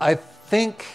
I think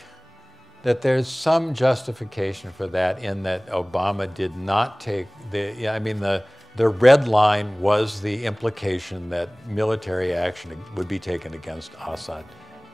that there's some justification for that in that Obama did not take the, I mean, the, the red line was the implication that military action would be taken against Assad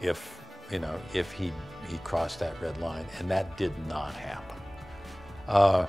if, you know, if he, he crossed that red line, and that did not happen. Uh,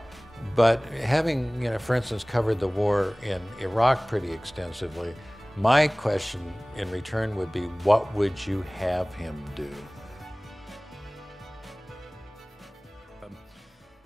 but having, you know, for instance, covered the war in Iraq pretty extensively, my question in return would be, what would you have him do?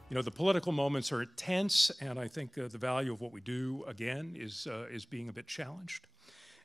You know, the political moments are tense, and I think uh, the value of what we do, again, is, uh, is being a bit challenged.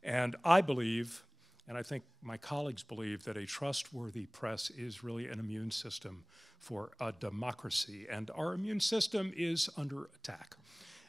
And I believe, and I think my colleagues believe, that a trustworthy press is really an immune system for a democracy. And our immune system is under attack.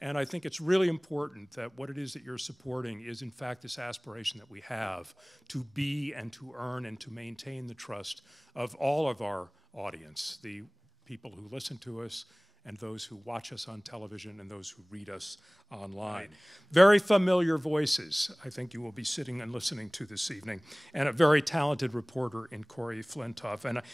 And I think it's really important that what it is that you're supporting is, in fact, this aspiration that we have to be and to earn and to maintain the trust of all of our audience, the people who listen to us, and those who watch us on television and those who read us online. Very familiar voices, I think you will be sitting and listening to this evening, and a very talented reporter in Corey Flintoff. And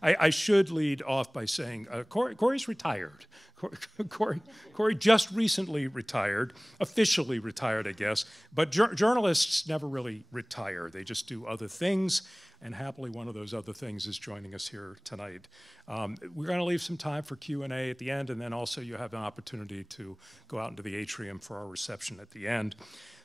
I, I should lead off by saying uh, Corey, Corey's retired. Corey, Corey just recently retired, officially retired, I guess, but journalists never really retire. They just do other things and happily one of those other things is joining us here tonight. Um, we're going to leave some time for Q&A at the end, and then also you have an opportunity to go out into the atrium for our reception at the end.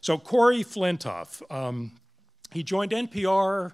So Corey Flintoff, um, he joined NPR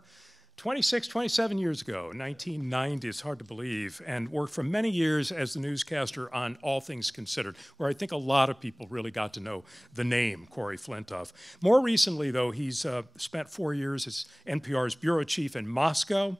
26, 27 years ago, 1990, it's hard to believe, and worked for many years as the newscaster on All Things Considered, where I think a lot of people really got to know the name Corey Flintoff. More recently, though, he's uh, spent four years as NPR's bureau chief in Moscow.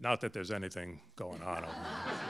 Not that there's anything going on over there.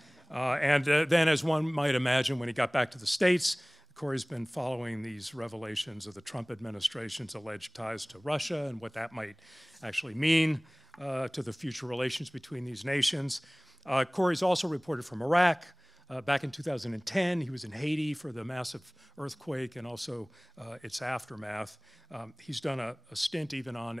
Uh, and uh, then, as one might imagine, when he got back to the States, Corey's been following these revelations of the Trump administration's alleged ties to Russia and what that might actually mean uh, to the future relations between these nations. Uh, Corey's also reported from Iraq. Uh, back in 2010, he was in Haiti for the massive earthquake and also uh, its aftermath. Um, he's done a, a stint even on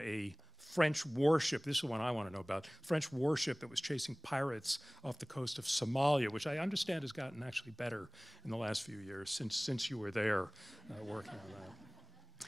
a French warship, this is one I want to know about, French warship that was chasing pirates off the coast of Somalia, which I understand has gotten actually better in the last few years since, since you were there uh, working on that.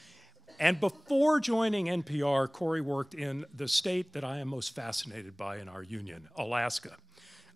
And before joining NPR, Corey worked in the state that I am most fascinated by in our union, Alaska.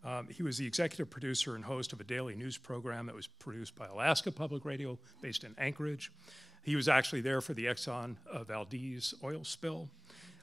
Um, he was the executive producer and host of a daily news program that was produced by Alaska Public Radio based in Anchorage. He was actually there for the Exxon uh, Valdez oil spill.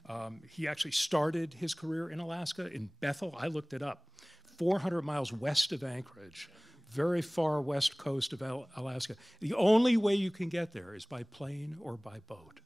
Um, he actually started his career in Alaska, in Bethel. I looked it up, 400 miles west of Anchorage, very far west coast of Alaska. The only way you can get there is by plane or by boat.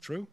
True?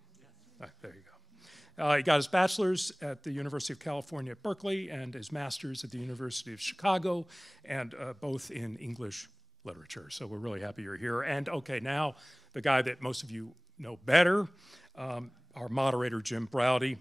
Ah, there you go. Uh, he got his bachelor's at the University of California at Berkeley and his master's at the University of Chicago, and uh, both in English literature. So we're really happy you're here. And okay, now the guy that most of you know better. Um, our moderator, Jim Braude,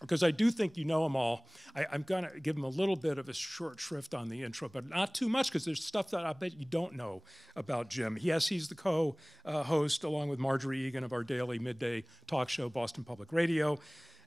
because I do think you know them all. I, am going to give them a little bit of a short shrift on the intro, but not too much because there's stuff that I bet you don't know about Jim. Yes, he's the co host, uh, along with Marjorie Egan, of our daily midday talk show, Boston Public Radio.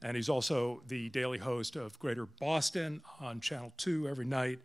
And he's also the daily host of Greater Boston on Channel 2 every night.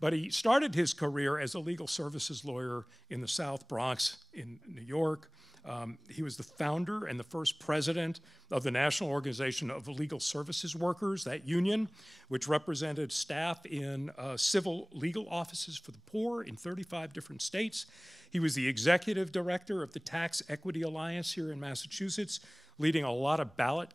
But he started his career as a legal services lawyer in the South Bronx in New York. Um, he was the founder and the first president of the National Organization of Legal Services Workers, that union, which represented staff in uh, civil legal offices for the poor in 35 different states. He was the executive director of the Tax Equity Alliance here in Massachusetts, leading a lot of ballot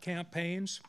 campaigns.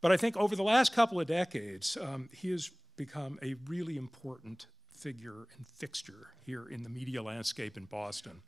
But I think over the last couple of decades, um, he has become a really important figure and fixture here in the media landscape in Boston.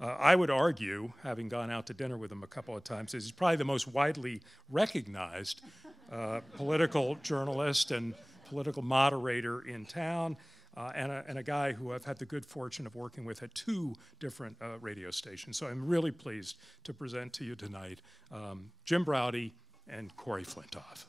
Uh, I would argue, having gone out to dinner with him a couple of times, he's probably the most widely recognized uh, political journalist and political moderator in town, uh, and, a, and, a, guy who I've had the good fortune of working with at two different uh, radio stations. So I'm really pleased to present to you tonight um, Jim Braude and Corey Flintoff.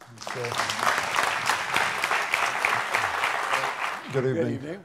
Good evening. Good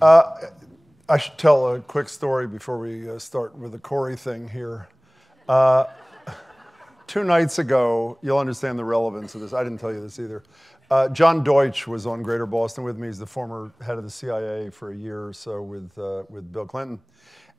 evening. I should tell a quick story before we uh, start with the Corey thing here. Uh, two nights ago, you'll understand the relevance of this. I didn't tell you this either. Uh, John Deutsch was on Greater Boston with me. He's the former head of the CIA for a year or so with, uh, with Bill Clinton.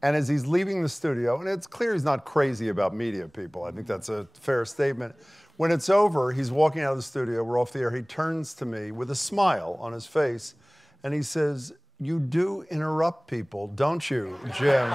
And as he's leaving the studio, and it's clear he's not crazy about media people, I think that's a fair statement. When it's over, he's walking out of the studio, we're off the air. He turns to me with a smile on his face, and he says, You do interrupt people, don't you, Jim?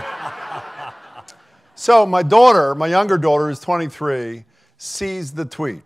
so, my daughter, my younger daughter, who's 23, sees the tweet.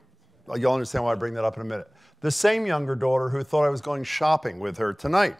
You'll understand why I bring that up in a minute. The same younger daughter who thought I was going shopping with her tonight.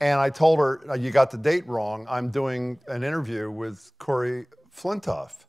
And I told her, You got the date wrong. I'm doing an interview with Corey Flintoff.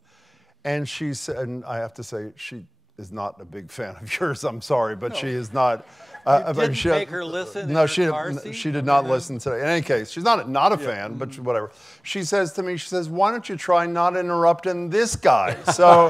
And she said, and I have to say, she is not a big fan of yours. I'm sorry, but no. she is not. Uh, you didn't she, make her listen. No, she did, she did not listen today. In any case, she's not not a yeah. fan, but mm-hmm. whatever. She says to me, she says, "Why don't you try not interrupting this guy?" So,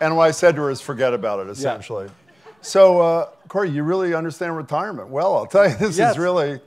and what I said to her is, "Forget about it." Essentially. Yeah. So, uh, Corey, you really understand retirement well. I'll tell you, this yes. is really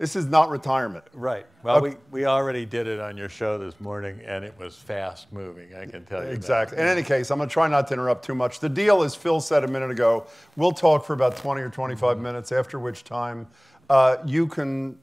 this is not retirement. Right. Well, okay. we, we already did it on your show this morning, and it was fast moving, I can tell you. Exactly. That. In any case, I'm going to try not to interrupt too much. The deal, as Phil said a minute ago, we'll talk for about 20 or 25 minutes, after which time uh, you can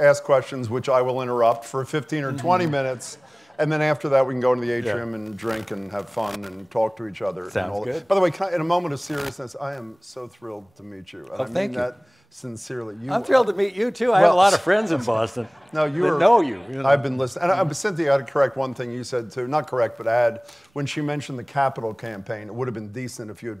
ask questions, which I will interrupt for 15 or 20 mm-hmm. minutes. And then after that, we can go into the atrium yeah. and drink and have fun and talk to each other. Sounds good. By the way, I, in a moment of seriousness, I am so thrilled to meet you. And oh, I mean thank you. that sincerely. You, I'm thrilled to meet you too. I well, have a lot of friends in Boston. no, you are, know you. you know. I've been listening. And I, Cynthia, I had to correct one thing you said too. Not correct, but add when she mentioned the capital campaign, it would have been decent if you had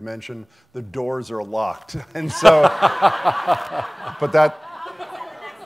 mentioned the doors are locked. And so, but that,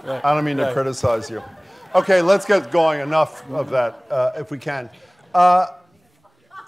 right. I don't mean right. to criticize you. Okay, let's get going. Enough of that, uh, if we can. Uh,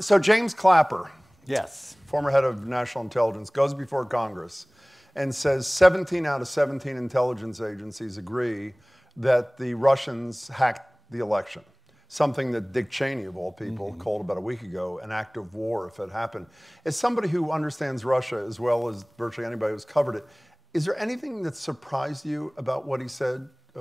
so James Clapper, yes, former head of national intelligence, goes before Congress and says 17 out of 17 intelligence agencies agree that the Russians hacked the election. Something that Dick Cheney, of all people, mm-hmm. called about a week ago an act of war if it happened. As somebody who understands Russia as well as virtually anybody who's covered it, is there anything that surprised you about what he said uh,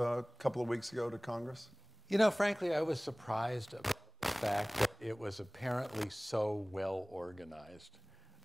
a couple of weeks ago to Congress? You know, frankly, I was surprised about the fact that it was apparently so well organized.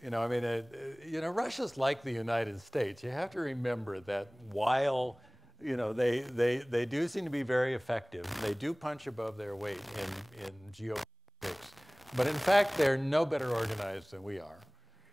You know, I mean, it, you know, Russia's like the United States. You have to remember that while, you know, they, they, they do seem to be very effective, they do punch above their weight in, in geopolitics, but in fact, they're no better organized than we are.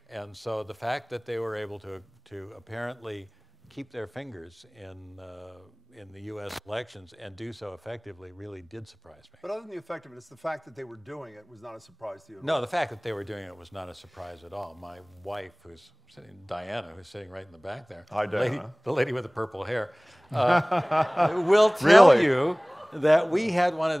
And so the fact that they were able to, to apparently keep their fingers in, uh, in the U.S. elections and do so effectively really did surprise me. But other than the effectiveness, the fact that they were doing it was not a surprise to you. no, the fact that they were doing it was not a surprise at all. My wife, who's sitting, Diana, who's sitting right in the back there, Hi, Diana. Lady, the lady with the purple hair, uh, will tell really? you that we had one of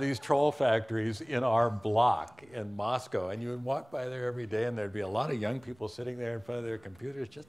these troll factories in our block in Moscow, and you would walk by there every day, and there'd be a lot of young people sitting there in front of their computers just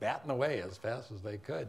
batting away as fast as they could.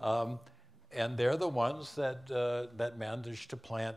Um, and they're the ones that, uh, that managed to plant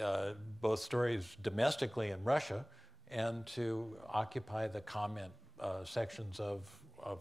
uh, both stories domestically in Russia and to occupy the comment uh, sections of, of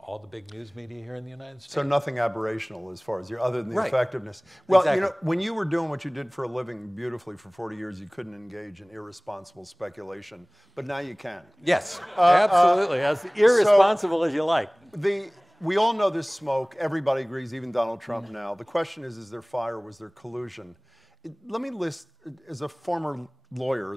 all the big news media here in the United States. So nothing aberrational as far as your other than the right. effectiveness. Well, exactly. you know, when you were doing what you did for a living beautifully for 40 years, you couldn't engage in irresponsible speculation, but now you can. Yes, uh, absolutely, uh, as irresponsible so as you like. The we all know there's smoke. Everybody agrees, even Donald Trump now. The question is, is there fire? Was there collusion? It, let me list, as a former lawyer,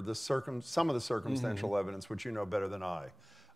the circum, some of the circumstantial mm-hmm. evidence, which you know better than I.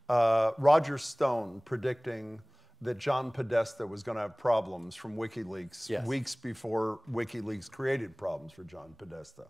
Uh, Roger Stone predicting that John Podesta was going to have problems from WikiLeaks yes. weeks before WikiLeaks created problems for John Podesta.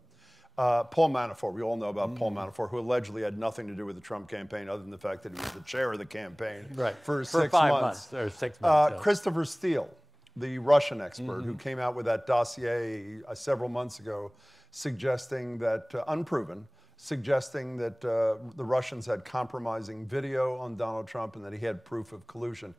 Uh, Paul Manafort, we all know about mm. Paul Manafort, who allegedly had nothing to do with the Trump campaign other than the fact that he was the chair of the campaign right. for, for six five months. months or six months. Uh, yeah. Christopher Steele, the Russian expert mm-hmm. who came out with that dossier uh, several months ago suggesting that, uh, unproven, suggesting that uh, the Russians had compromising video on Donald Trump and that he had proof of collusion.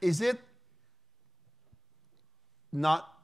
Is it not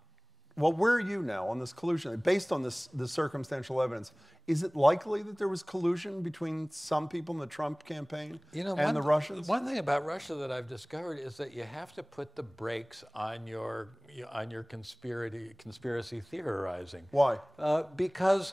well, where are you now on this collusion? Based on this, the circumstantial evidence, is it likely that there was collusion between some people in the Trump campaign you know, and one, the Russians? One thing about Russia that I've discovered is that you have to put the brakes on your on your conspiracy conspiracy theorizing. Why? Uh, because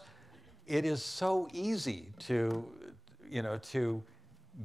it is so easy to you know, to,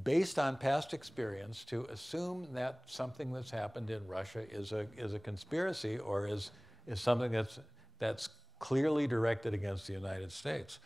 based on past experience, to assume that something that's happened in Russia is a, is a conspiracy or is, is something that's, that's clearly directed against the United States.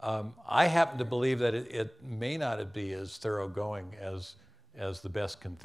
Um, I happen to believe that it, it, may not be as thoroughgoing as, as the best con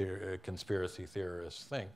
conspiracy theorists think.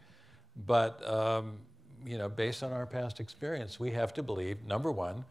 But um, you know, based on our past experience, we have to believe, number one,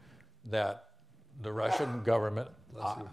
that the Russian government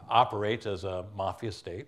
operates as a mafia state,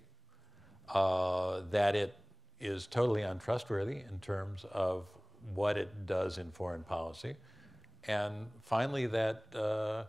uh, that it is totally untrustworthy in terms of what it does in foreign policy, and finally that uh,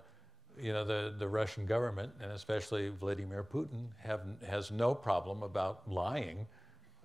you know the, the Russian government and especially Vladimir Putin have, has no problem about lying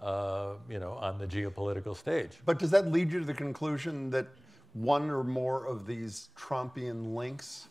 uh, you know on the geopolitical stage. But does that lead you to the conclusion that one or more of these Trumpian links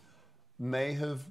may have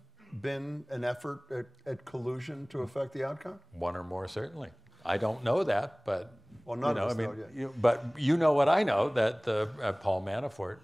been an effort at, at, collusion to affect the outcome? One or more, certainly. I don't know that, but well, none you know, of us I mean, know yet. You, but you know what I know that uh, Paul Manafort,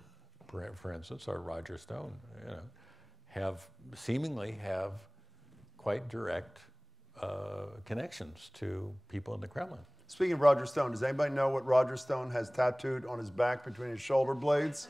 for, instance, or Roger Stone, you know, have seemingly have quite direct uh, connections to people in the Kremlin. Speaking of Roger Stone, does anybody know what Roger Stone has tattooed on his back between his shoulder blades?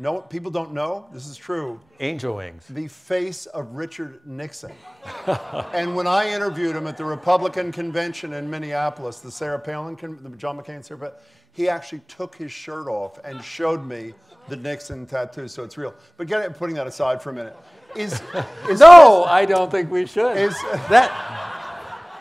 No, people don't know. This is true. Angel wings. The face of Richard Nixon. and when I interviewed him at the Republican convention in Minneapolis, the Sarah Palin, the John McCain Sarah he actually took his shirt off and showed me the Nixon tattoo. So it's real. But get it, putting that aside for a minute. Is, is no, I don't think we should. Is that?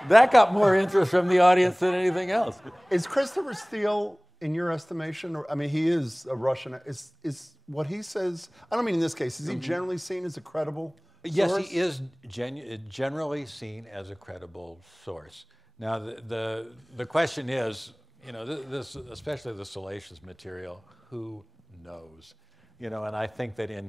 that got more interest from the audience than anything else. Is Christopher Steele, in your estimation, or I mean, he is a Russian. Is is what he says? I don't mean in this case. Is he mm-hmm. generally seen as a credible? Yes, he is genu- generally seen as a credible source. Now, the, the, the question is, you know, this, especially the salacious material, who knows? You know, and I think that in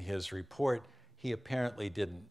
his report, he apparently didn't,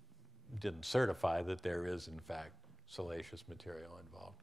didn't certify that there is, in fact, salacious material involved.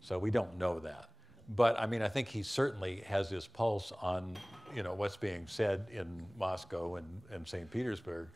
So we don't know that. But I mean, I think he certainly has his pulse on, you know, what's being said in Moscow and, and St. Petersburg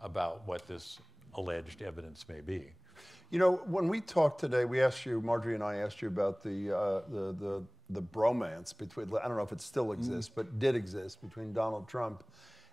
about what this alleged evidence may be. You know, when we talked today, we asked you, Marjorie and I asked you about the, uh, the, the, the, bromance between, I don't know if it still exists, mm. but did exist between Donald Trump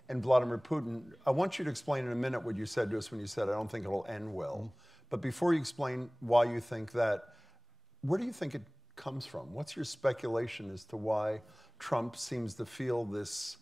and Vladimir Putin. I want you to explain in a minute what you said to us when you said, I don't think it'll end well. Mm. But before you explain why you think that, where do you think it comes from? What's your speculation as to why Trump seems to feel this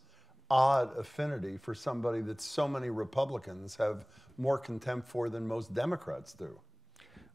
odd affinity for somebody that so many Republicans have more contempt for than most Democrats do?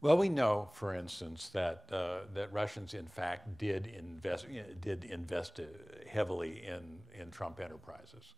Well, we know, for instance, that uh, that Russians, in fact, did invest did invest heavily in in Trump enterprises.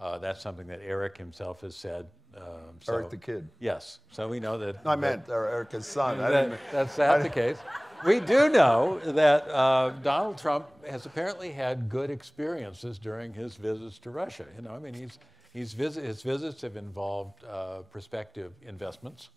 Uh, that's something that Eric himself has said um, so, Eric the kid. Yes. So we know that. I meant Eric his son. That, that's that the case. We do know that uh, Donald Trump has apparently had good experiences during his visits to Russia. You know, I mean, he's, he's visit, his visits have involved uh, prospective investments,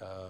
uh,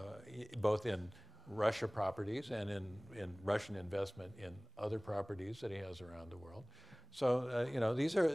both in Russia properties and in, in Russian investment in other properties that he has around the world. So, uh, you know, these are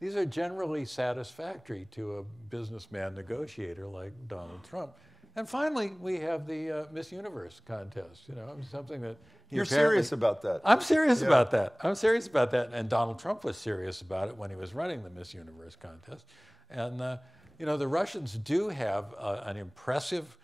these are generally satisfactory to a businessman negotiator like Donald Trump. And finally, we have the uh, Miss Universe contest. You know, something that you're serious about that. I'm serious yeah. about that. I'm serious about that. And Donald Trump was serious about it when he was running the Miss Universe contest. And uh, you know, the Russians do have uh, an impressive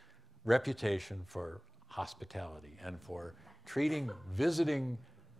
reputation for hospitality and for treating visiting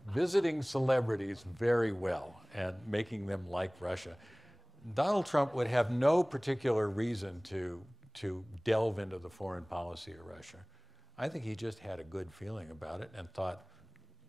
visiting celebrities very well and making them like Russia. Donald Trump would have no particular reason to, to delve into the foreign policy of Russia. I think he just had a good feeling about it and thought,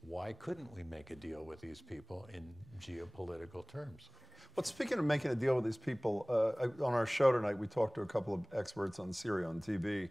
why couldn't we make a deal with these people in geopolitical terms? Well, speaking of making a deal with these people, uh, on our show tonight, we talked to a couple of experts on Syria on TV,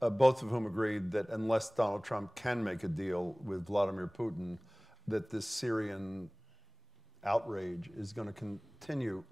uh, both of whom agreed that unless Donald Trump can make a deal with Vladimir Putin, that this Syrian outrage is going to continue.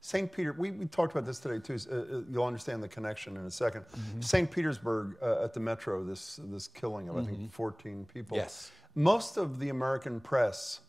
St. Peter, we, we talked about this today too. Uh, uh, you'll understand the connection in a 2nd mm-hmm. St. Petersburg uh, at the metro, this this killing of mm-hmm. I think mm-hmm. 14 people. Yes. Most of the American press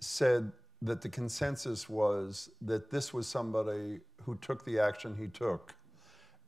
said that the consensus was that this was somebody who took the action he took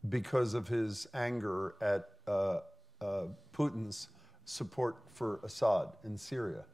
because of his anger at uh, uh Putin's support for Assad in Syria.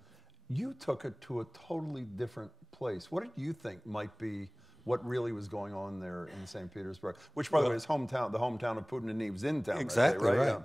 You took it to a totally different place. What did you think might be what really was going on there in St. Petersburg? Which, by the way, is hometown, the hometown of Putin and Neve's in town. Exactly right. right. Yeah.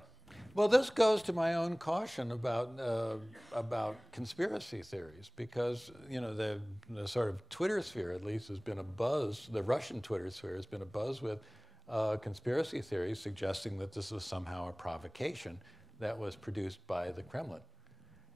Well, this goes to my own caution about uh, about conspiracy theories because you know the the sort of Twitter sphere at least has been a buzz. The Russian Twitter sphere has been a buzz with uh, conspiracy theories suggesting that this was somehow a provocation that was produced by the Kremlin.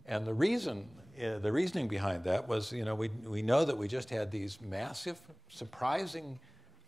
And the reason, uh, the reasoning behind that was, you know, we, we know that we just had these massive, surprising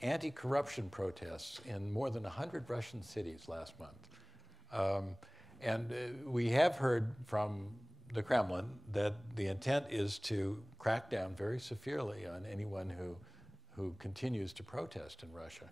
anti-corruption protests in more than 100 Russian cities last month. Um, and uh, we have heard from the Kremlin that the intent is to crack down very severely on anyone who, who continues to protest in Russia.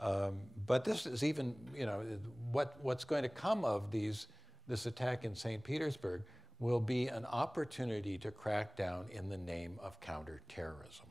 Um, but this is even, you know, what, what's going to come of these, this attack in St. Petersburg will be an opportunity to crack down in the name of counterterrorism.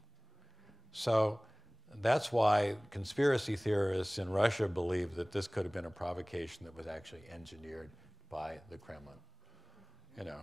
So that's why conspiracy theorists in Russia believe that this could have been a provocation that was actually engineered by the Kremlin. You know,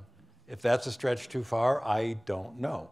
if that's a stretch too far, I don't know.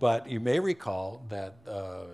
But you may recall that uh,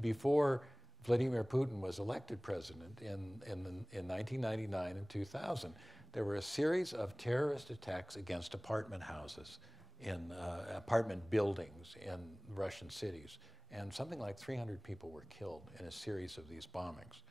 before Vladimir Putin was elected president in, in, in 1999 and 2000, there were a series of terrorist attacks against apartment houses in uh, apartment buildings in Russian cities. And something like 300 people were killed in a series of these bombings.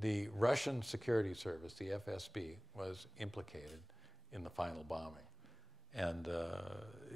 The Russian security service, the FSB, was implicated in the final bombing. And, uh,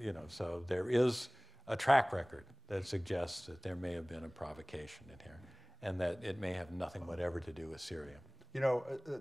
you know, so there is a track record that suggests that there may have been a provocation in here and that it may have nothing whatever to do with Syria. You know, uh, uh,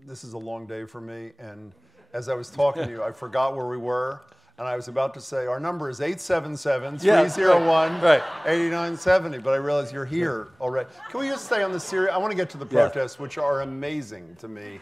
this is a long day for me, and as I was talking to you, I forgot where we were, and I was about to say our number is 877 301 right. 8970, but I realized you're here already. Can we just stay on the Syria? I want to get to the Yeah. protests, which are amazing to me.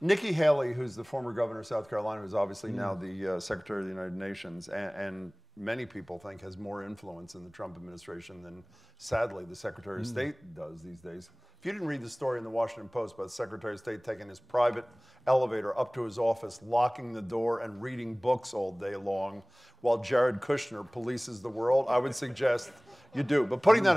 Nikki Haley, who's the former governor of South Carolina, who's obviously now the uh, Secretary of the United Nations, and, and many people think has more influence in the Trump administration than, sadly, the Secretary of State does these days. If you didn't read the story in the Washington Post about the Secretary of State taking his private elevator up to his office, locking the door, and reading books all day long while Jared Kushner polices the world, I would suggest you do. But putting that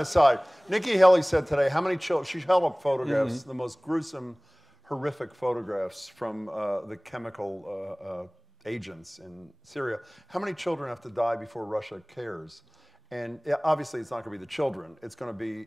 aside, Nikki Haley said today how many children, she held up photographs, the most gruesome, horrific photographs from uh, the chemical uh, uh, agents in Syria. How many children have to die before Russia cares? And obviously, it's not going to be the children. It's going to be,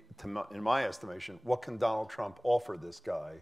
in my estimation, what can Donald Trump offer this guy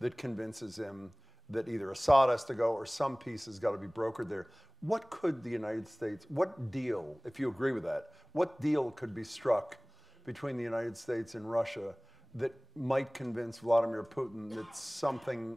that convinces him that either Assad has to go or some piece has got to be brokered there? What could the United States, what deal, if you agree with that, what deal could be struck between the United States and Russia that might convince Vladimir Putin that something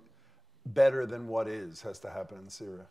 better than what is has to happen in Syria?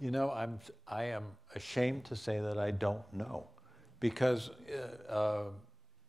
You know, I'm, I am ashamed to say that I don't know because uh, uh,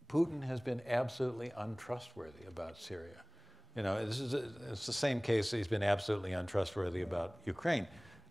Putin has been absolutely untrustworthy about Syria. You know, this is a, it's the same case he's been absolutely untrustworthy about Ukraine.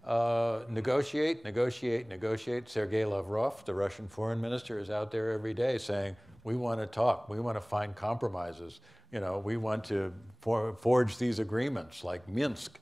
Uh, negotiate, negotiate, negotiate. Sergei Lavrov, the Russian foreign minister, is out there every day saying, we want to talk, we want to find compromises. You know, we want to for, forge these agreements like Minsk.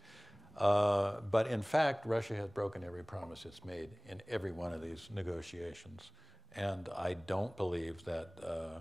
Uh, but in fact, Russia has broken every promise it's made in every one of these negotiations. And I don't believe that, uh,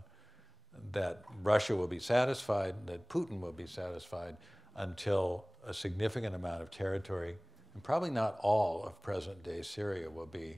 that Russia will be satisfied, that Putin will be satisfied until a significant amount of territory, and probably not all of present day Syria, will be,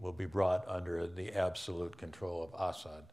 will be brought under the absolute control of Assad.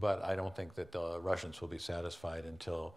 But I don't think that the Russians will be satisfied until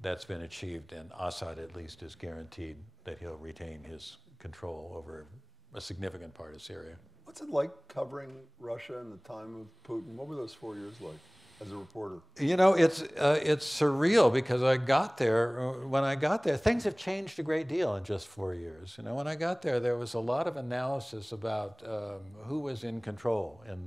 that's been achieved and Assad at least is guaranteed that he'll retain his control over a significant part of Syria. What's it like covering Russia in the time of Putin? What were those four years like as a reporter? You know, it's, uh, it's surreal because I got there, uh, when I got there, things have changed a great deal in just four years. You know, when I got there, there was a lot of analysis about um, who was in control in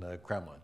the Kremlin.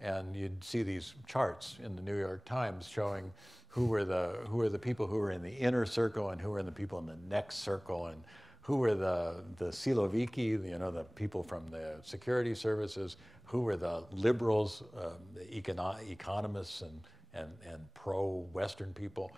And you'd see these charts in the New York Times showing who were the, who were the people who were in the inner circle and who were the people in the next circle and who were the, the Siloviki, you know, the people from the security services, who were the liberals, um, the econo economists and, and, and pro-Western people.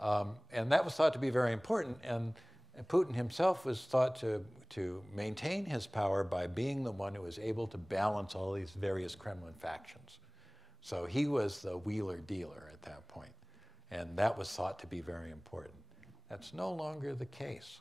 Um, and that was thought to be very important. And Putin himself was thought to, to maintain his power by being the one who was able to balance all these various Kremlin factions. So he was the wheeler dealer at that point, and that was thought to be very important. That's no longer the case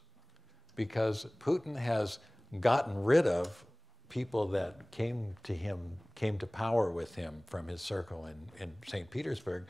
because Putin has gotten rid of people that came to him, came to power with him from his circle in, in St. Petersburg,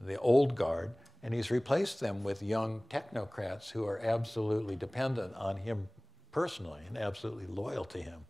the old guard, and he's replaced them with young technocrats who are absolutely dependent on him personally and absolutely loyal to him.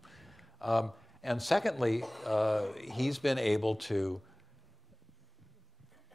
Um, and secondly, uh, he's been able to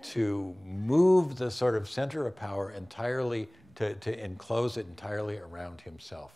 to move the sort of center of power entirely to, to enclose it entirely around himself.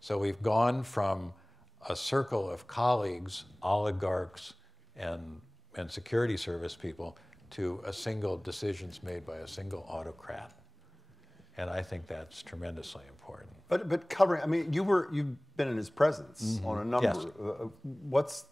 So we've gone from a circle of colleagues, oligarchs, and, and security service people to a single decisions made by a single autocrat. And I think that's tremendously important. But, but covering, I mean, you were, you've been in his presence mm-hmm. on a number. Yes. Uh, uh, what's,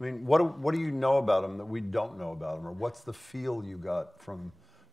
I mean, what do, what do you know about him that we don't know about him? Or what's the feel you got from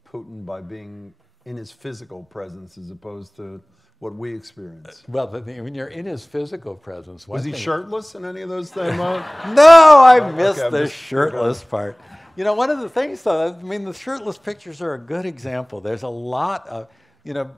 Putin by being in his physical presence as opposed to what we experience. Uh, well, when you're in his physical presence, was he shirtless in any of those things? no, I missed okay, the shirtless part. You know, one of the things, though, I mean, the shirtless pictures are a good example. There's a lot of, you know,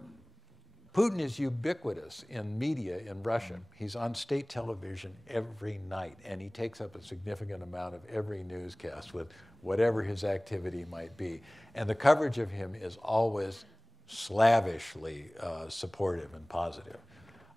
Putin is ubiquitous in media in Russia. Mm-hmm. He's on state television every night, and he takes up a significant amount of every newscast with whatever his activity might be. And the coverage of him is always slavishly uh, supportive and positive.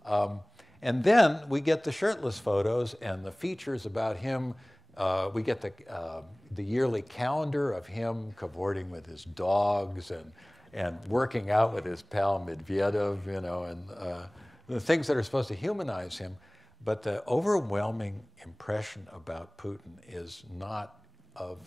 Um, and then we get the shirtless photos and the features about him. Uh, we get the, uh, the yearly calendar of him cavorting with his dogs and, and working out with his pal Medvedev, you know, and uh, the things that are supposed to humanize him. But the overwhelming impression about Putin is not of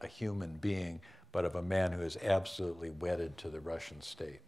a human being, but of a man who is absolutely wedded to the Russian state,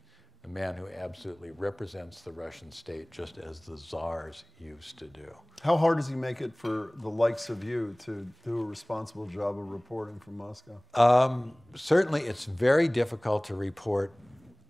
a man who absolutely represents the Russian state just as the czars used to do. How hard does he make it for the likes of you to do a responsible job of reporting from Moscow? Um, certainly, it's very difficult to report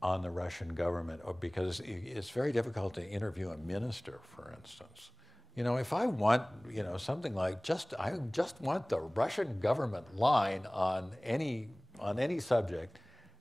on the Russian government because it's very difficult to interview a minister, for instance. You know, if I want, you know, something like just I just want the Russian government line on any on any subject,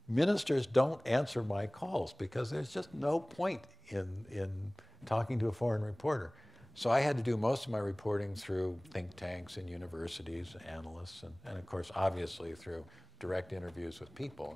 ministers don't answer my calls because there's just no point in, in talking to a foreign reporter. So I had to do most of my reporting through think tanks and universities, analysts, and, and of course, obviously, through direct interviews with people.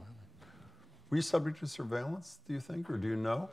Were you subject to surveillance, do you think, or do you know?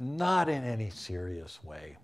Not in any serious way.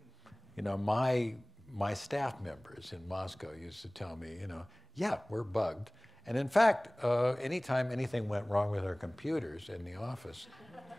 You know, my, my staff members in Moscow used to tell me, you know, yeah, we're bugged. And in fact, uh, anytime anything went wrong with our computers in the office,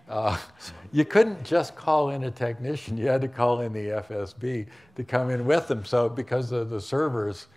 uh, you couldn't just call in a technician. You had to call in the FSB to come in with them. So because of the servers,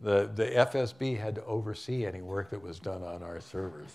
the, the FSB had to oversee any work that was done on our servers.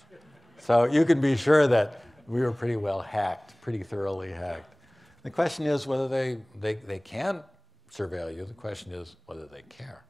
So you can be sure that we were pretty well hacked, pretty thoroughly hacked. The question is whether they, they, they can surveil you. The question is whether they care.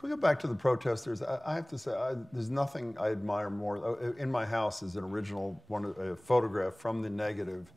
Can we go back to the protesters? I, I have to say, I, there's nothing I admire more. Uh, in my house is an original one, a photograph from the negative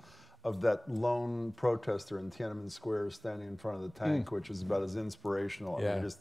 of that lone protester in Tiananmen Square standing in front of the tank, mm. which is about as inspirational. Yeah. I mean, just,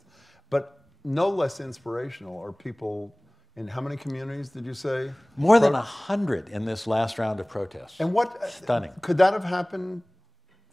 but no less inspirational are people in how many communities did you say? More Pro- than a hundred in this last round of protests. And what? Stunning. Could that have happened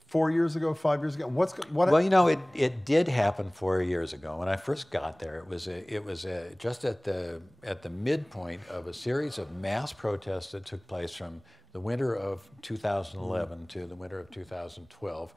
four years ago, five years ago? What's what? Well, you know, it, it did happen four years ago. When I first got there, it was a, it was a, just at the at the midpoint of a series of mass protests that took place from the winter of 2011 mm-hmm. to the winter of 2012.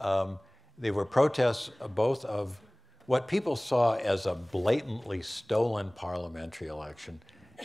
Um, they were protests both of what people saw as a blatantly stolen parliamentary election,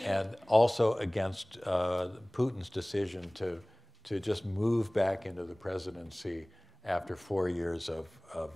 and also against uh, Putin's decision to to just move back into the presidency after four years of, of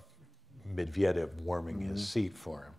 Medvedev warming mm-hmm. his seat for him.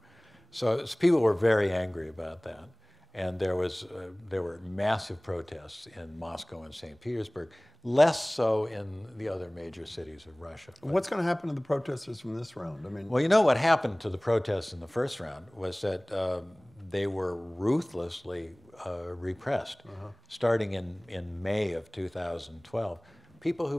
So, so, people were very angry about that. And there, was, uh, there were massive protests in Moscow and St. Petersburg, less so in the other major cities of Russia. But What's going to happen to the protesters from this round? I mean, well, you know what happened to the protests in the first round was that um, they were ruthlessly uh, repressed. Uh-huh. Starting in, in May of 2012, people who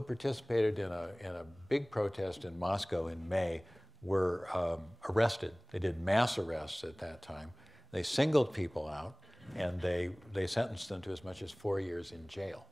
participated in a, in a big protest in Moscow in May were um, arrested. They did mass arrests at that time. They singled people out and they, they sentenced them to as much as four years in jail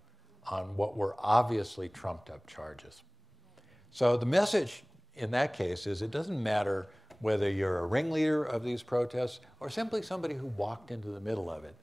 on what were obviously trumped up charges. So the message in that case is it doesn't matter whether you're a ringleader of these protests or simply somebody who walked into the middle of it.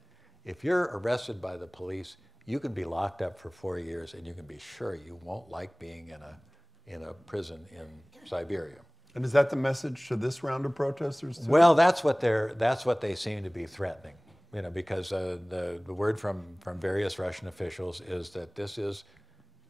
If you're arrested by the police, you can be locked up for four years and you can be sure you won't like being in a, in a prison in Siberia. And is that the message to this round of protesters? Too? Well, that's what they're that's what they seem to be threatening. You know, because uh, the the word from from various Russian officials is that this is,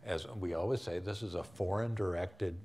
as we always say, this is a foreign directed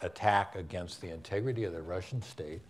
attack against the integrity of the Russian state,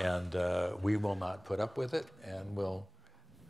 and uh, we will not put up with it, and will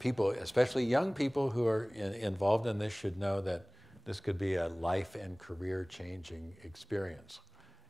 people, especially young people who are in, involved in this, should know that this could be a life and career changing experience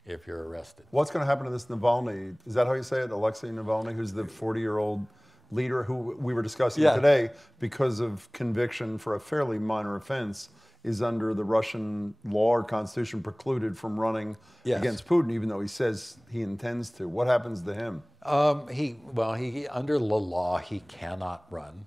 if you're arrested. What's going to happen to this Navalny? Is that how you say it? Alexei Navalny, who's the 40 year old leader who we were discussing yeah. today because of conviction for a fairly minor offense is under the Russian law or constitution precluded from running yes. against Putin, even though he says he intends to. What happens to him? Um, he well, he under the law he cannot run.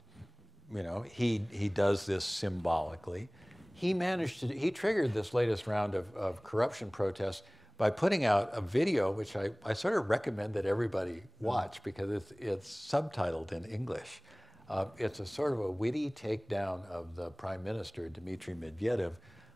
You know, he he does this symbolically. He managed to he triggered this latest round of, of corruption protests by putting out a video, which I, I sort of recommend that everybody watch because it's, it's subtitled in English. Uh, it's a sort of a witty takedown of the Prime Minister, Dmitry Medvedev,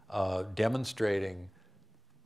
uh, demonstrating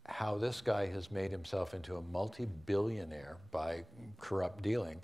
how this guy has made himself into a multi-billionaire by corrupt dealing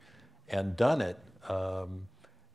and done it um,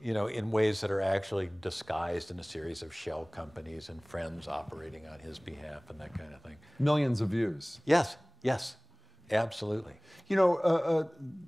you know, in ways that are actually disguised in a series of shell companies and friends operating on his behalf and that kind of thing. Millions of views. Yes, yes, absolutely. You know, uh, uh,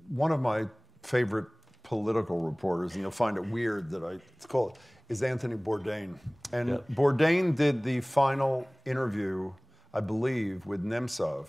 one of my favorite political reporters, and you'll find it weird that I call it, is Anthony Bourdain. And yep. Bourdain did the final interview, I believe, with Nemtsov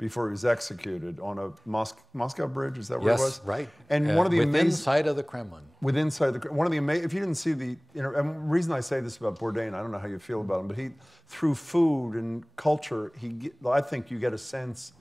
before he was executed on a Mos- Moscow bridge. Is that where yes, it was? right. And uh, one of the within amazing sight of the Kremlin. Within sight of the one of the amazing. If you didn't see the, you know, and reason I say this about Bourdain, I don't know how you feel about him, but he through food and culture, he I think you get a sense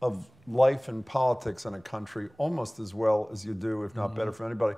of life and politics in a country almost as well as you do, if not mm-hmm. better, for anybody.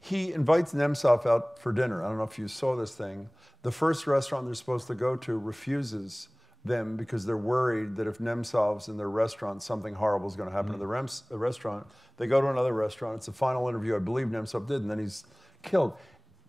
He invites Nemtsov out for dinner. I don't know if you saw this thing. The first restaurant they're supposed to go to refuses them because they're worried that if Nemtsov's in their restaurant, something horrible is going to happen mm-hmm. to the rems- restaurant. They go to another restaurant. It's a final interview, I believe Nemtsov did, and then he's killed.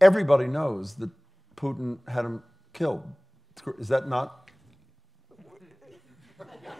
Everybody knows that Putin had him killed. Is that not?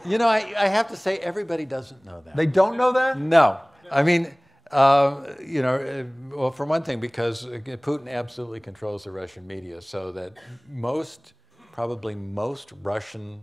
You know, I, I have to say, everybody doesn't know that. They don't know that? No. I mean, uh, you know, uh, well, for one thing, because Putin absolutely controls the Russian media, so that most probably most Russian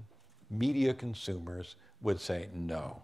media consumers would say no,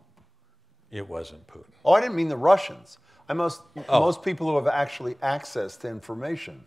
it wasn't Putin. Oh, I didn't mean the Russians. I most oh. most people who have actually access to information.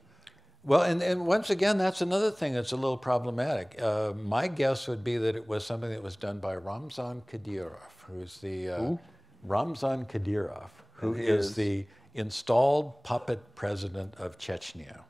Well, and, and once again, that's another thing that's a little problematic. Uh, my guess would be that it was something that was done by Ramzan Kadyrov, who's the uh, Who? Ramzan Kadyrov, who is, is the installed puppet president of Chechnya.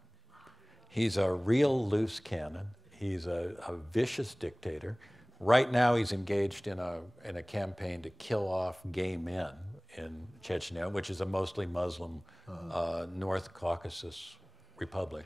He's a real loose cannon. He's a, a, vicious dictator. Right now, he's engaged in a, in a campaign to kill off gay men in Chechnya, which is a mostly Muslim uh-huh. uh, North Caucasus republic.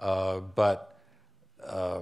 Uh, but uh,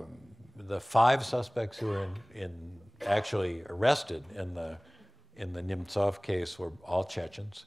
the five suspects who were in, in, actually arrested in the, in the Nemtsov case were all Chechens.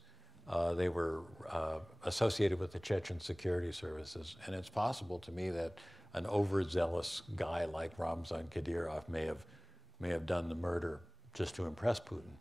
Uh, they were uh, associated with the Chechen security services. And it's possible to me that an overzealous guy like Ramzan Kadyrov may have, may have done the murder just to impress Putin.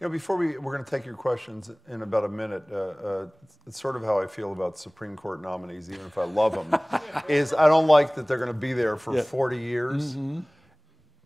You know, before we, we're going to take your questions in about a minute, uh, uh, it's sort of how I feel about Supreme Court nominees, even if I love them, is I don't like that they're going to be there for yeah. 40 years. Mm-hmm.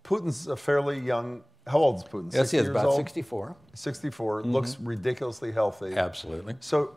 Putin's a fairly young, how old is Putin? Yes, he is about old? 64. 64, mm-hmm. looks ridiculously healthy. Absolutely. So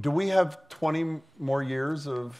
do we have 20 more years of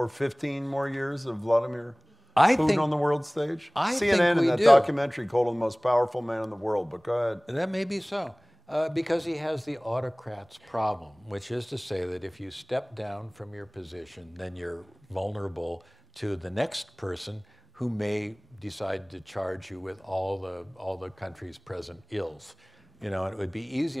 or 15 more years of Vladimir I Putin think, on the world stage? I CNN in that do. documentary called him the most powerful man in the world, but go ahead. And That may be so. Uh, because he has the autocrat's problem, which is to say that if you step down from your position, then you're vulnerable to the next person who may decide to charge you with all the, all the country's present ills. You know, and it would be easy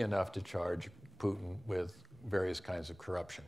enough to charge Putin with various kinds of corruption.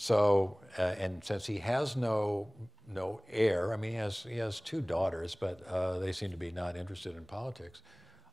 So, uh, and since he has no, no heir, I mean, he has, he has two daughters, but uh, they seem to be not interested in politics.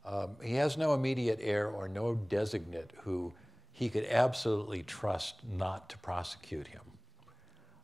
Um, he has no immediate heir or no designate who he could absolutely trust not to prosecute him.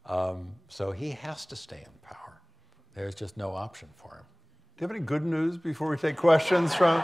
Um, so he has to stay in power. There's just no option for him. Do you have any good news before we take questions from?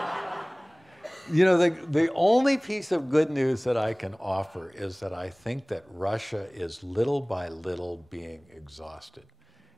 You know, the, the only piece of good news that I can offer is that I think that Russia is little by little being exhausted.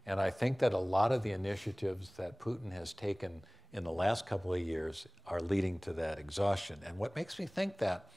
And I think that a lot of the initiatives that Putin has taken in the last couple of years are leading to that exhaustion. And what makes me think that,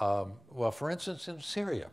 um, well, for instance, in Syria,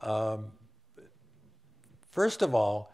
um, first of all,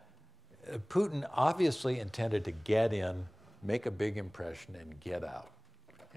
Putin obviously intended to get in, make a big impression, and get out.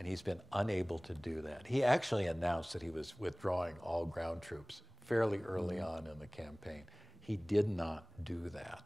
And he's been unable to do that. He actually announced that he was withdrawing all ground troops fairly early mm-hmm. on in the campaign. He did not do that.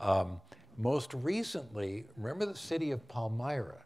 Um, most recently, remember the city of Palmyra?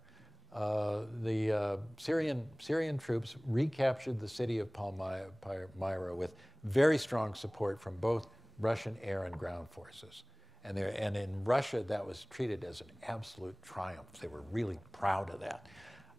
Uh, the uh, Syrian, Syrian troops recaptured the city of Palmyra with very strong support from both Russian air and ground forces. And, there, and in Russia, that was treated as an absolute triumph. They were really proud of that.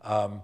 Um,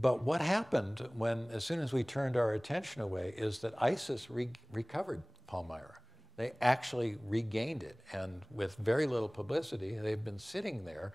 but what happened when, as soon as we turned our attention away, is that ISIS re recovered Palmyra. They actually regained it, and with very little publicity, they've been sitting there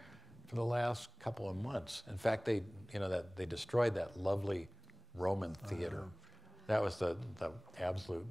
for the last couple of months. In fact, they, you know, that they destroyed that lovely Roman theater. Uh -huh. That was the, the absolute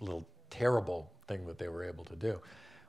little terrible thing that they were able to do.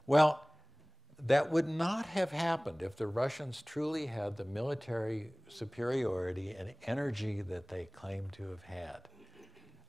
Well, that would not have happened if the Russians truly had the military superiority and energy that they claim to have had.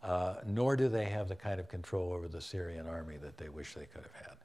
Uh, nor do they have the kind of control over the Syrian army that they wish they could have had.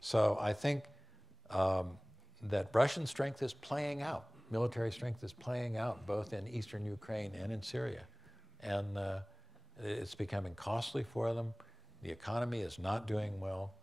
So I think um, that Russian strength is playing out. Military strength is playing out both in eastern Ukraine and in Syria. And uh, it's becoming costly for them. The economy is not doing well.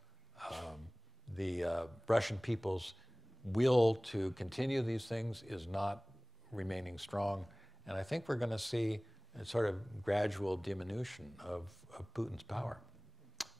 Um, the uh, Russian people's will to continue these things is not remaining strong. And I think we're going to see a sort of gradual diminution of, of Putin's power.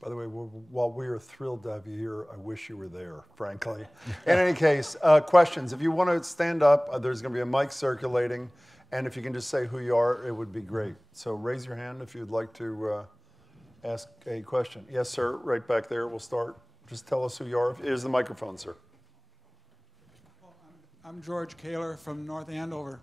By the way, while we are thrilled to have you here, I wish you were there, frankly. In any case, uh, questions. If you want to stand up, uh, there's going to be a mic circulating. And if you can just say who you are, it would be great. So raise your hand if you'd like to uh, ask a question. Yes, sir, right back there. We'll start. Just tell us who you are. Here's the microphone, sir. I'm George Kaler from North Andover.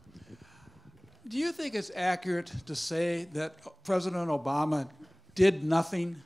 Do you think it's accurate to say that President Obama did nothing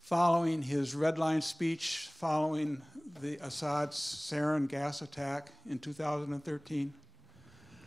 following his red line speech following the Assad sarin gas attack in 2013?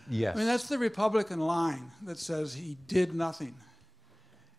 Yes. I mean, that's the Republican line that says he did nothing.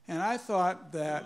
And I thought that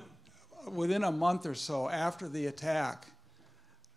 within a month or so after the attack,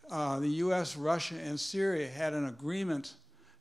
uh, the US, Russia, and Syria had an agreement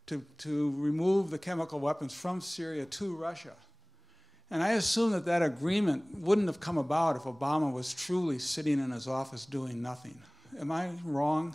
to, to remove the chemical weapons from Syria to Russia. And I assume that that agreement wouldn't have come about if Obama was truly sitting in his office doing nothing. Am I wrong?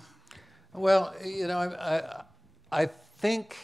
Well, you know, I, I, I think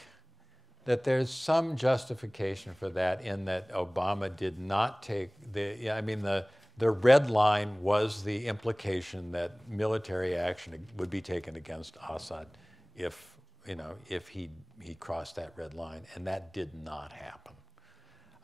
that there's some justification for that in that Obama did not take the, I mean, the, the red line was the implication that military action would be taken against Assad if, you know, if he, he crossed that red line, and that did not happen.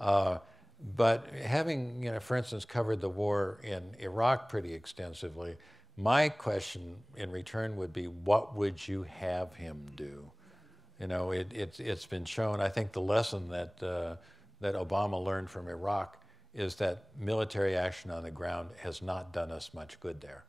Uh, but having, you know, for instance, covered the war in Iraq pretty extensively, my question in return would be, what would you have him do? You know, it, it, it's been shown, I think the lesson that, uh, that Obama learned from Iraq is that military action on the ground has not done us much good there.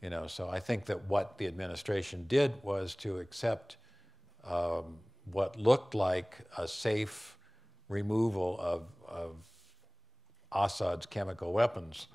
You know, so I think that what the administration did was to accept um, what looked like a safe removal of, of Assad's chemical weapons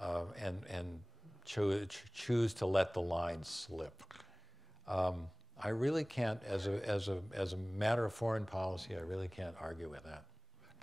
uh, and, and cho choose to let the line slip. Um, I really can't, as a, as, a, as a matter of foreign policy, I really can't argue with that.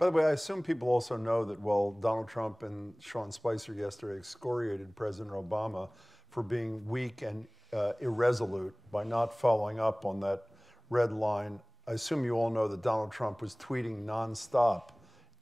By the way, I assume people also know that while Donald Trump and Sean Spicer yesterday excoriated President Obama for being weak and uh, irresolute by not following up on that red line. I assume you all know that Donald Trump was tweeting nonstop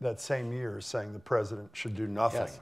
that same year saying the president should do nothing. Yes.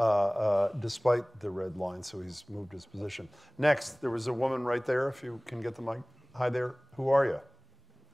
Uh, uh, despite the red line, so he's moved his position. Next, there was a woman right there, if you can get the mic. Hi there, who are you?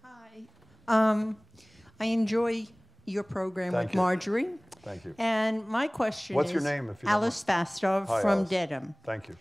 Hi. Um, I enjoy your program Thank with you. Marjorie. Thank you. And my question What's is your name, if you Alice Fastov Hi, from Alice. Dedham. Thank you.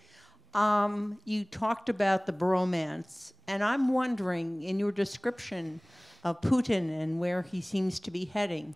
Um, you talked about the bromance, and I'm wondering, in your description of Putin and where he seems to be heading,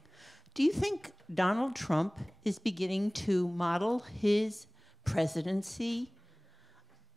do you think Donald Trump is beginning to model his presidency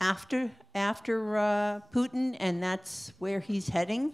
after after uh, Putin, and that's where he's heading?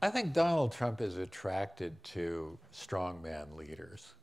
I think Donald Trump is attracted to strongman leaders.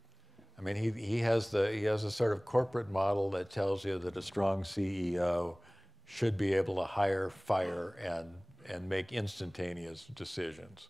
I mean, he, he, has the, he has a sort of corporate model that tells you that a strong CEO should be able to hire, fire, and, and make instantaneous decisions.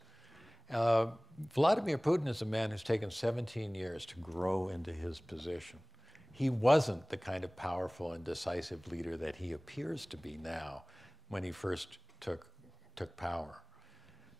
Uh, Vladimir Putin is a man who's taken 17 years to grow into his position. He wasn't the kind of powerful and decisive leader that he appears to be now when he first took, took power.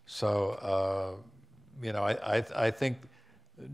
So, uh, you know, I, I, I, think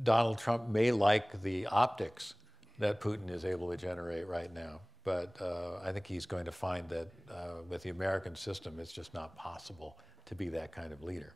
Donald Trump may like the optics that Putin is able to generate right now, but uh, I think he's going to find that uh, with the American system, it's just not possible to be that kind of leader.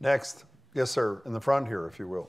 Next, yes, sir, in the front here, if you will.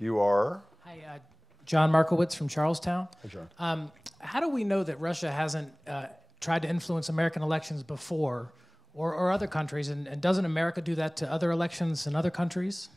You are? Hi, uh, John Markowitz from Charlestown. Hi, John. Um, how do we know that Russia hasn't uh, tried to influence American elections before? Or, or other countries. And, and, doesn't America do that to other elections in other countries?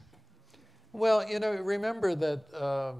Well, you know, remember that, uh,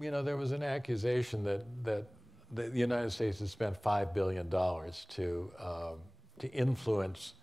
you know, there was an accusation that, that the United States has spent $5 billion to, uh, to influence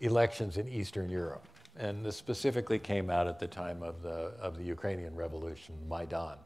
elections in Eastern Europe. And this specifically came out at the time of the, of the Ukrainian Revolution, Maidan.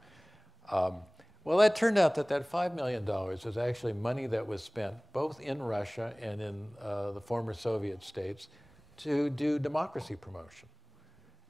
Um, well, that turned out that that $5 million was actually money that was spent both in Russia and in uh, the former Soviet states to do democracy promotion.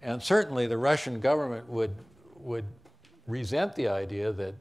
And certainly the Russian government would, would resent the idea that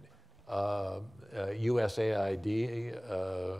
uh, uh, USAID uh,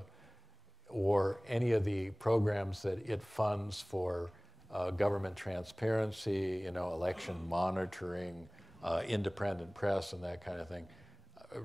or any of the programs that it funds for uh, government transparency, you know, election monitoring, uh, independent press, and that kind of thing,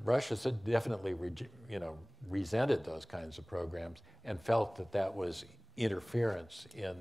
Russia definitely, you know, resented those kinds of programs and felt that that was interference in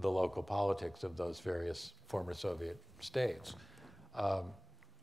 the local politics of those various former Soviet states. Um,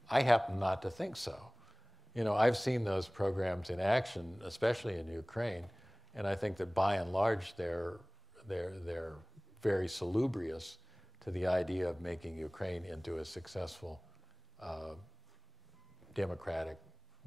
I happen not to think so. You know, I've seen those programs in action, especially in Ukraine, and I think that by and large they're, they're, they're very salubrious to the idea of making Ukraine into a successful uh, democratic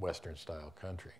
Western style country.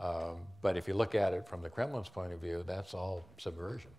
Um, but if you look at it from the Kremlin's point of view, that's all subversion.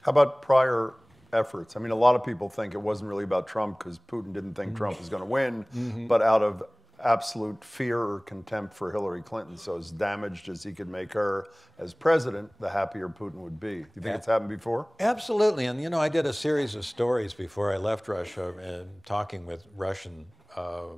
How about prior efforts? I mean, a lot of people think it wasn't really about Trump because Putin didn't think. Trump was going to win, mm-hmm. but out of absolute fear or contempt for Hillary Clinton. So, as damaged as he could make her as president, the happier Putin would be. Do you think yeah. it's happened before? Absolutely. And, you know, I did a series of stories before I left Russia and talking with Russian. Uh,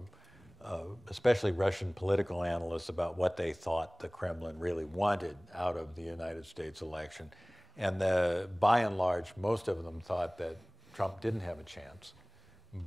uh, especially Russian political analysts, about what they thought the Kremlin really wanted out of the United States election. And the, by and large, most of them thought that Trump didn't have a chance,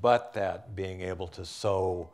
but that being able to sow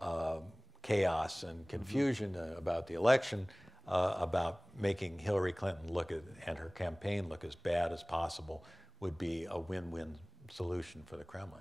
uh, chaos and confusion uh, about the election, uh, about making Hillary Clinton look at, and her campaign look as bad as possible, would be a win win solution for the Kremlin.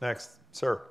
Next, sir.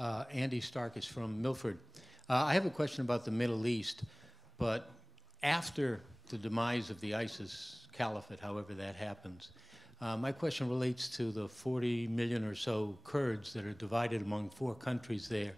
Uh, Andy Stark is from Milford. Uh, I have a question about the Middle East, but after the demise of the ISIS caliphate, however that happens, uh, my question relates to the 40 million or so Kurds that are divided among four countries there.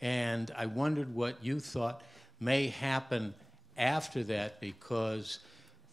And I wondered what you thought may happen after that because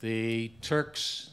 the Turks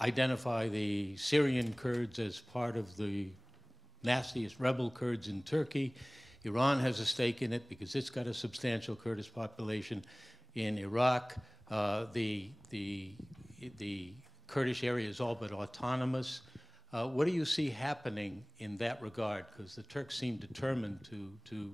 identify the Syrian Kurds as part of the nastiest rebel Kurds in Turkey. Iran has a stake in it because it's got a substantial Kurdish population. In Iraq, uh, the, the, the Kurdish area is all but autonomous. Uh, what do you see happening in that regard? Because the Turks seem determined to, to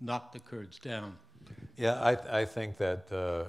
knock the Kurds down. Yeah, I, I think that uh,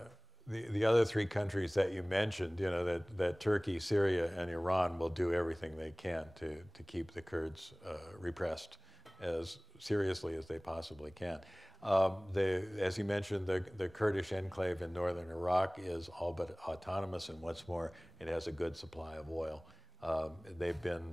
the, the other three countries that you mentioned, you know, that, that Turkey, Syria, and Iran will do everything they can to, to keep the Kurds uh, repressed as seriously as they possibly can. Um, the, as you mentioned, the, the Kurdish enclave in northern Iraq is all but autonomous, and what's more, it has a good supply of oil. Um, they've been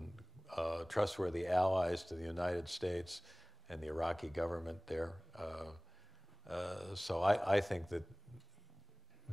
uh, trustworthy allies to the United States and the Iraqi government there. Uh, uh, so I, I think that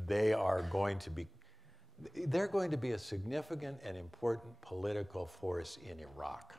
they are going to be, they're going to be a significant and important political force in Iraq.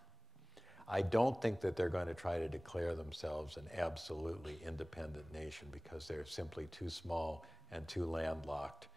I don't think that they're going to try to declare themselves an absolutely independent nation because they're simply too small and too landlocked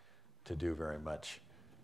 to do very much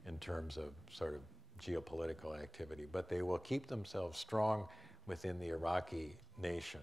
in terms of sort of geopolitical activity. But they will keep themselves strong within the Iraqi nation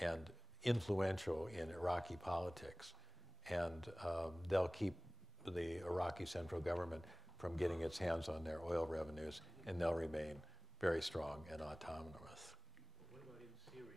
and influential in Iraqi politics. And um, they'll keep the Iraqi central government from getting its hands on their oil revenues, and they'll remain very strong and autonomous. What about in Syria?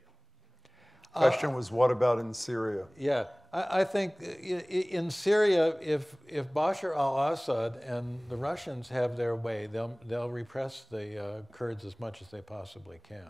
Uh, Question was, what about in Syria? Yeah, I, I think in Syria, if, if Bashar al-Assad and the Russians have their way, they'll, they'll repress the uh, Kurds as much as they possibly can.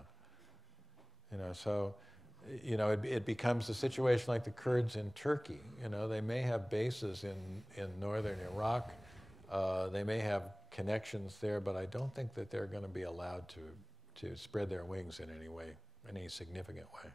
You know, so, you know, it, it becomes a situation like the Kurds in Turkey. You know, they may have bases in, in northern Iraq. Uh, they may have connections there, but I don't think that they're going to be allowed to, to spread their wings in any way, in any significant way.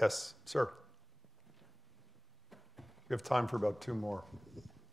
Yes, sir. We have time for about two more.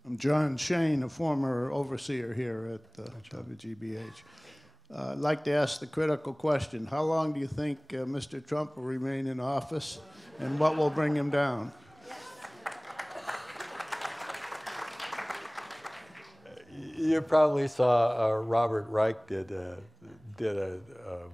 I'm John Shane, a former overseer here at uh, WGBH. Uh, I'd like to ask the critical question. How long do you think uh, Mr. Trump will remain in office, and what will bring him down? You probably saw uh, Robert Reich did, uh, did a, um,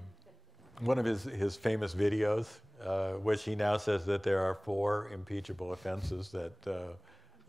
one of his, his famous videos uh, which he now says that there are four impeachable offenses that, uh,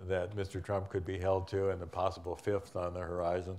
that Mr. Trump could be held to, and a possible fifth on the horizon.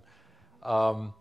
Um,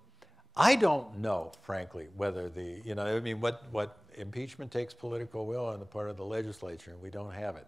I don't know, frankly, whether the, you know, I mean, what, what impeachment takes political will on the part of the legislature, and we don't have it.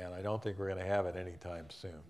And I don't think we're going to have it anytime soon.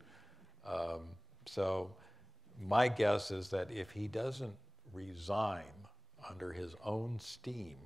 Um, so my guess is that if he doesn't resign under his own steam,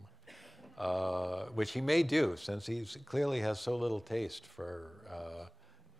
uh, which he may do since he clearly has so little taste for, uh,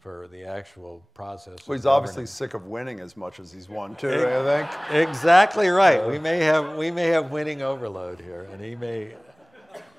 for the actual process. Well, he's obviously sick of winning as much as he's won too, I think. Exactly right. we, may have, we may have winning overload here, and he may,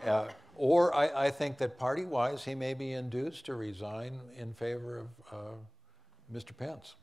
uh, or I, I, think that party-wise, he may be induced to resign in favor of uh, Mr. Pence.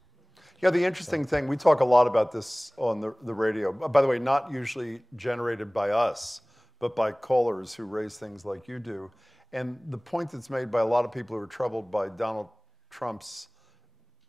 Yeah, the interesting thing, we talk a lot about this on the, the radio. By the way, not usually generated by us but by callers who raise things like you do. And the point that's made by a lot of people who are troubled by Donald Trump's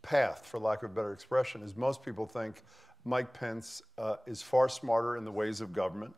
path, for lack of a better expression, is most people think Mike Pence uh, is far smarter in the ways of government,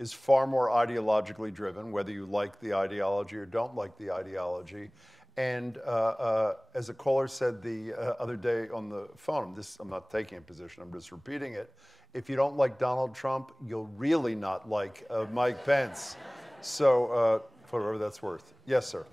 is far more ideologically driven, whether you like the ideology or don't like the ideology. And uh, uh, as a caller said the uh, other day on the phone, I'm, I'm not taking a position, I'm just repeating it if you don't like Donald Trump, you'll really not like uh, Mike Pence. So, uh, for whatever that's worth. Yes, sir.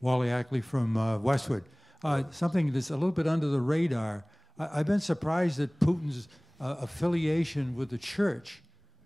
Wally Ackley from uh, Westwood. Uh, something that's a little bit under the radar. I, have been surprised at Putin's uh, affiliation with the Church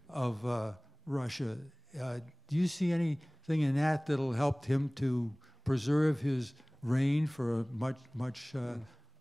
of uh, Russia. do you see anything in that that'll help him to preserve his reign for a much, much uh,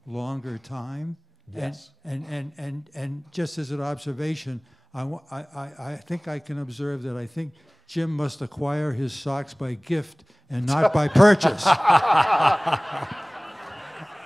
longer time. Yes. And, and, and, and, and just as an observation, I, I, I think I can observe that I think Jim must acquire his socks by gift and not by purchase.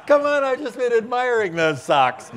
Come on, I've just been admiring those socks.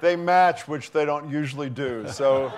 they match, which they don't usually do. So.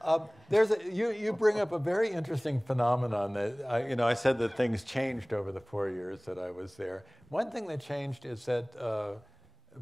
Uh, there's a, you, you bring up a very interesting phenomenon that, I, you know, I said that things changed over the four years that I was there. One thing that changed is that uh,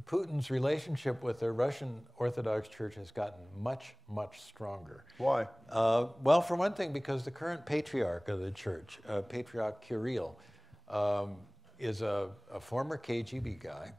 Putin's relationship with the Russian Orthodox Church has gotten much, much stronger. Why? Uh, well, for one thing, because the current patriarch of the church, uh, Patriarch Kirill, um, is a, a, former KGB guy.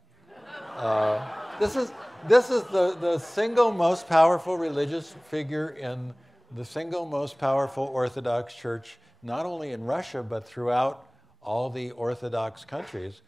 Uh, this is this is the, the single most powerful religious figure in the single most powerful Orthodox church, not only in Russia, but throughout all the Orthodox countries.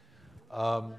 Um,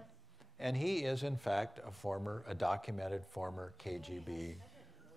and he is, in fact, a former, a documented former KGB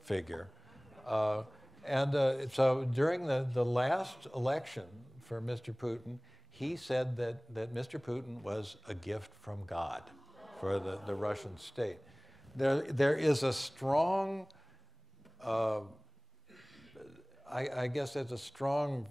figure. Uh, and uh, so during the, the last election for Mr. Putin, he said that, that Mr. Putin was a gift from God for the, the Russian state. There, there is a strong, uh, I, I, guess there's a strong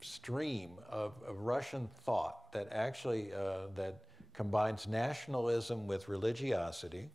stream of, of Russian thought that actually uh, that combines nationalism with religiosity.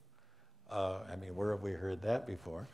Uh, I mean, where have we heard that before?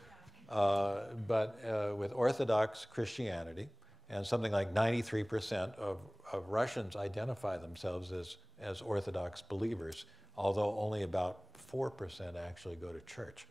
Uh, but uh, with Orthodox Christianity, and something like 93% of, of Russians identify themselves as, as Orthodox believers, although only about 4% actually go to church.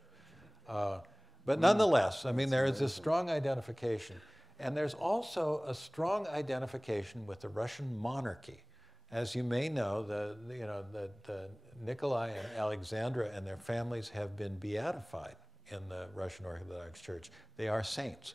Uh, but nonetheless, I mean, there is this strong identification. And there's also a strong identification with the Russian monarchy. As you may know, the, you know, the, the Nikolai and Alexandra and their families have been beatified in the Russian Orthodox Church. They are saints.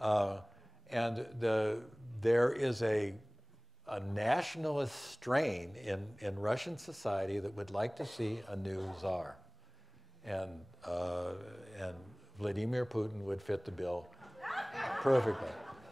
Uh, and the, there is a, a nationalist strain in, in Russian society that would like to see a new czar. And, uh, and Vladimir Putin would fit the bill perfectly.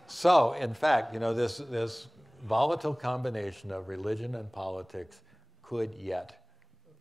So, in fact, you know, this, this volatile combination of religion and politics could yet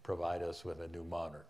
provide us with a new monarch.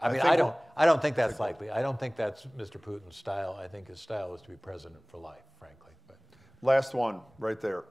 I mean, I, I don't, I don't think that's likely. I don't think that's Mr. Putin's style. I think his style is to be president for life, frankly. But. Last one, right there.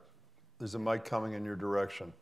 There's a mic coming in your direction.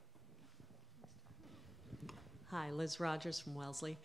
Hi, Liz Rogers from Wellesley.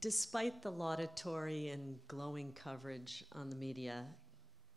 Despite the laudatory and glowing coverage on the media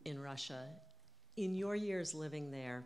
in Russia, in your years living there,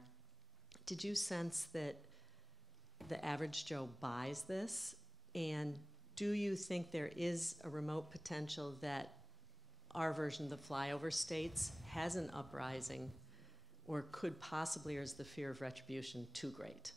did you sense that the average Joe buys this? And do you think there is a remote potential that our version of the flyover states has an uprising or could possibly, or is the fear of retribution too great?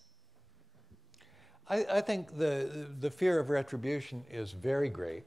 I, I think the, the fear of retribution is very great.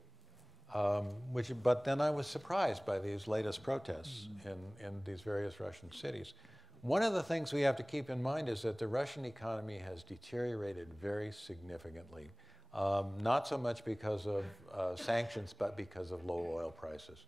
Um, which, but then I was surprised by these latest protests mm-hmm. in, in these various Russian cities. One of the things we have to keep in mind is that the Russian economy has deteriorated very significantly, um, not so much because of uh, sanctions, but because of low oil prices.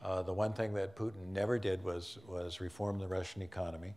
Uh, the one thing that Putin never did was, was reform the Russian economy,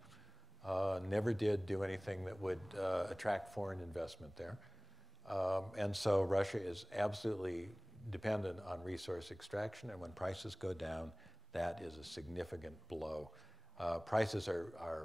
uh, never did do anything that would uh, attract foreign investment there. Um, and so Russia is absolutely dependent on resource extraction, and when prices go down, that is a significant blow. Uh, prices are, are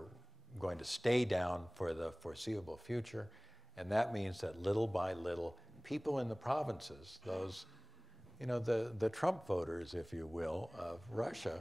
going to stay down for the foreseeable future, and that means that little by little, people in the provinces, those, you know, the, the Trump voters, if you will, of Russia,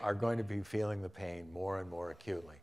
are going to be feeling the pain more and more acutely.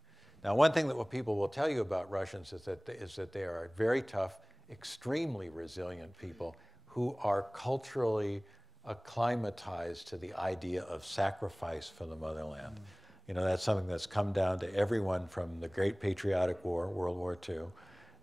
Now, one thing that what people will tell you about Russians is that, is that they are very tough, extremely resilient people who are culturally acclimatized to the idea of sacrifice for the motherland. Mm. You know, that's something that's come down to everyone from the Great Patriotic War, World War II.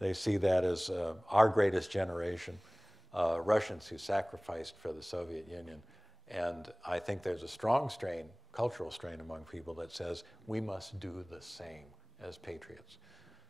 They see that as uh, our greatest generation, uh, Russians who sacrificed for the Soviet Union. And I think there's a strong strain, cultural strain among people that says we must do the same as patriots.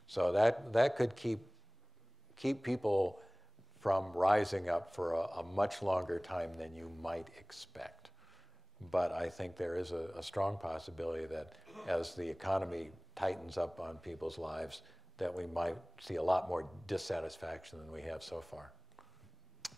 So that, that could keep, keep people from rising up for a, a, much longer time than you might expect. But I think there is a, a, strong possibility that as the economy tightens up on people's lives, that we might see a lot more dissatisfaction than we have so far.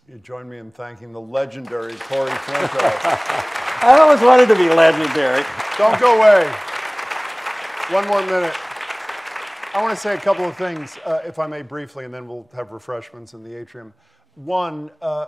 You join me in thanking the legendary Corey Flintoff. I always wanted to be legendary. Don't go away. One more minute. I want to say a couple of things, uh, if I may, briefly, and then we'll have refreshments in the atrium. One, uh,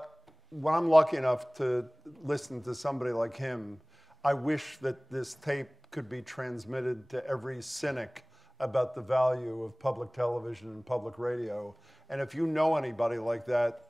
when I'm lucky enough to listen to somebody like him, I wish that this tape could be transmitted to every cynic about the value of public television and public radio. And if you know anybody like that,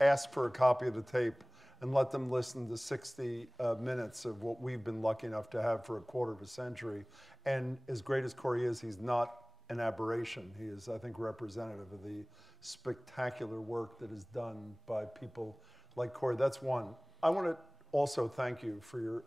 ask for a copy of the tape and let them listen to 60 uh, minutes of what we've been lucky enough to have for a quarter of a century. And as great as Corey is, he's not an aberration. He is, I think, representative of the spectacular work that is done by people like Corey. That's one. I want to also thank you for your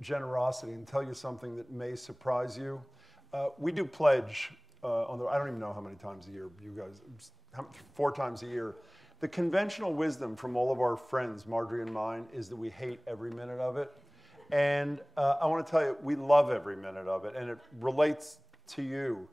generosity and tell you something that may surprise you. Uh, we do pledge uh, on the, I don't even know how many times a year you guys, how, four times a year. The conventional wisdom from all of our friends, Marjorie and mine, is that we hate every minute of it. And uh, I want to tell you, we love every minute of it, and it relates to you.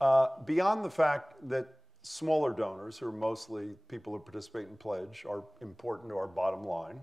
Uh, beyond the fact that smaller donors, who are mostly people who participate in Pledge, are important to our bottom line,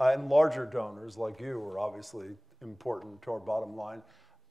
uh, and larger donors like you are obviously important to our bottom line.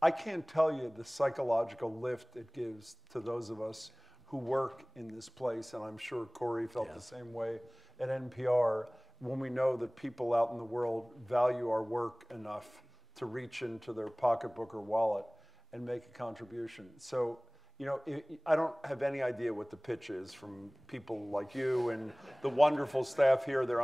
I can't tell you the psychological lift it gives to those of us who work in this place, and I'm sure Corey felt yeah. the same way at NPR when we know that people out in the world value our work enough to reach into their pocketbook or wallet and make a contribution. So, you know, I don't have any idea what the pitch is from people like you and the wonderful staff here. They're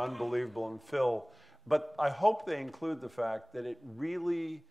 unbelievable, and Phil. But I hope they include the fact that it really,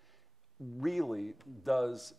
really does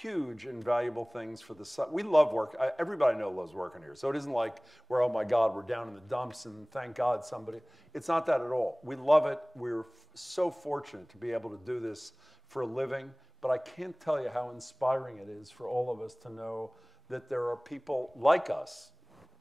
huge and valuable things for the site. We love work. I, everybody knows loves working here. So it isn't like we're, oh my God, we're down in the dumps and thank God somebody. It's not that at all. We love it. We're so fortunate to be able to do this for a living. But I can't tell you how inspiring it is for all of us to know that there are people like us,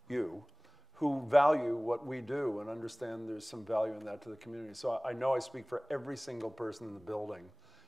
you, who value what we do and understand there's some value in that to the community. So I know I speak for every single person in the building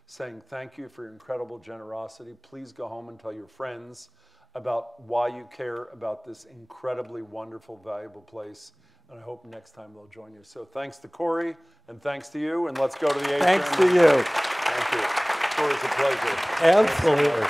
saying thank you for your incredible generosity. Please go home and tell your friends about why you care about this incredibly wonderful, valuable place. And I hope next time they'll join you. So thanks to Corey, and thanks to you. And let's go to the Thanks to you. Thank you. It's a pleasure. Absolutely.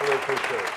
Really appreciate it.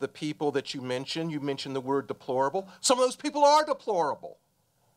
The people that you mentioned, you mentioned the word deplorable. Some of those people are deplorable.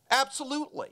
Absolutely.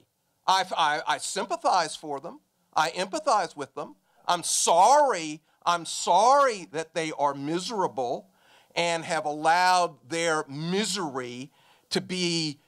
I, I, I sympathize for them. I empathize with them. I'm sorry. I'm sorry that they are miserable and have allowed their misery to be.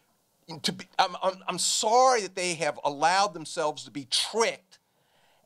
To be I'm, I'm, I'm sorry that they have allowed themselves to be tricked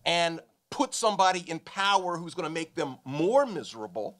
and put somebody in power who's going to make them more miserable